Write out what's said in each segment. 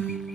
Mm-hmm.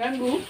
Ganggu.